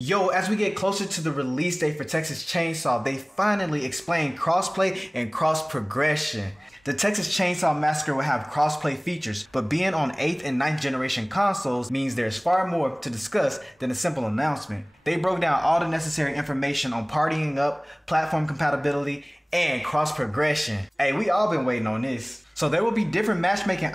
Yo, as we get closer to the release date for Texas Chainsaw, they finally explain crossplay and cross progression. The Texas Chainsaw Massacre will have crossplay features, but being on 8th and 9th generation consoles means there's far more to discuss than a simple announcement. They broke down all the necessary information on partying up, platform compatibility, and cross progression. Hey, we all been waiting on this. So there will be different matchmaking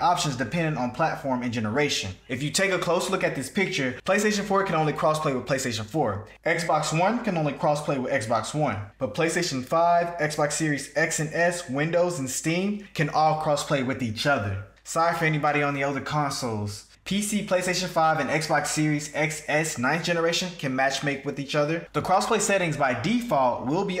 options depending on platform and generation. If you take a close look at this picture, PlayStation 4 can only crossplay with PlayStation 4. Xbox One can only crossplay with Xbox One. But PlayStation 5, Xbox Series X and S, Windows, and Steam can all crossplay with each other. Sorry for anybody on the older consoles. PC, PlayStation 5, and Xbox Series XS 9th generation can matchmake with each other. The crossplay settings by default will be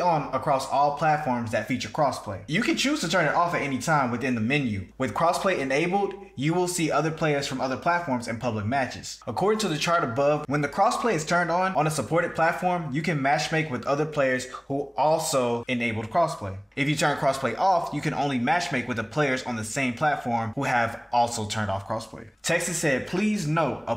on across all platforms that feature crossplay. You can choose to turn it off at any time within the menu. With crossplay enabled, you will see other players from other platforms in public matches. According to the chart above, when the crossplay is turned on on a supported platform, you can matchmake with other players who also enabled crossplay. If you turn crossplay off, you can only matchmake with the players on the same platform who have also turned off crossplay. Texas said said, please note, a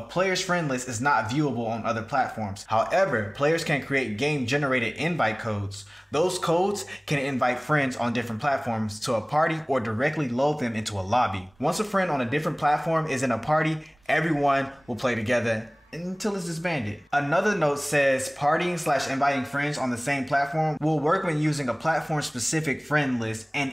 player's friend list is not viewable on other platforms. However, players can create game generated invite codes. Those codes can invite friends on different platforms to a party or directly load them into a lobby. Once a friend on a different platform is in a party, everyone will play together until it's disbanded. Another note says partying slash inviting friends on the same platform will work when using a platform specific friend list and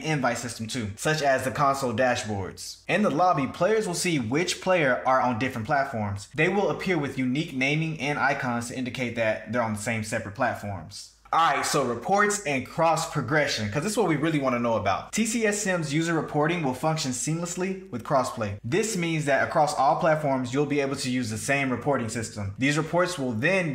invite system too, such as the console dashboards. In the lobby, players will see which player are on different platforms. They will appear with unique naming and icons to indicate that they're on the same separate platforms. Alright, so reports and cross progression, because this is what we really want to know about. TCSM's user reporting will function seamlessly with crossplay. This means that across all platforms, you'll be able to use the same reporting system. These reports will then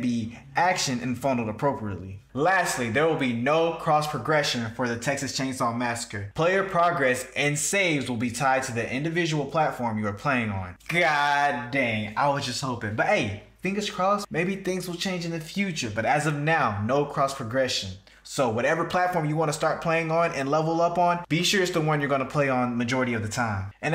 be actioned and funneled appropriately. Lastly, there will be no cross progression for the Texas Chainsaw Massacre. Player progress and saves will be tied to the individual platform you are playing on. God dang, I was just hoping. But hey, fingers crossed, maybe things will change in the future. But as of now, no cross progression. So whatever platform you want to start playing on and level up on, be sure it's the one you're going to play on majority of the time. And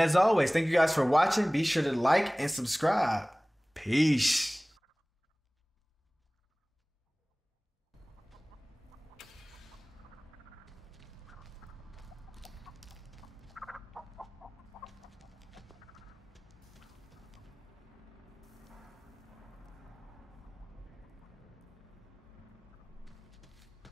as always, thank you guys for watching. Be sure to like and subscribe. Peace.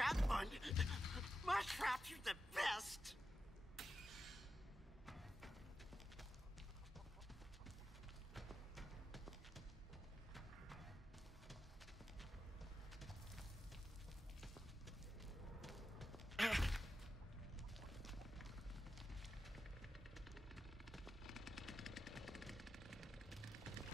Got one. My traps are the best.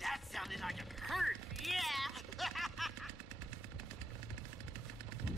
That sounded like it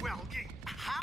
well, how?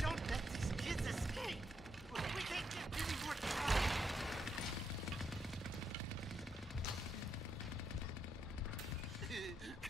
Don't let these kids escape. We can't any more.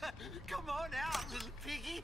Come on out, little piggy.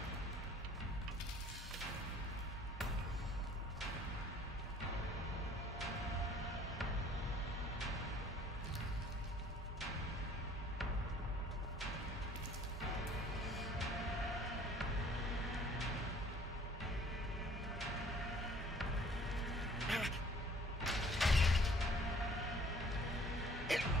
Yeah.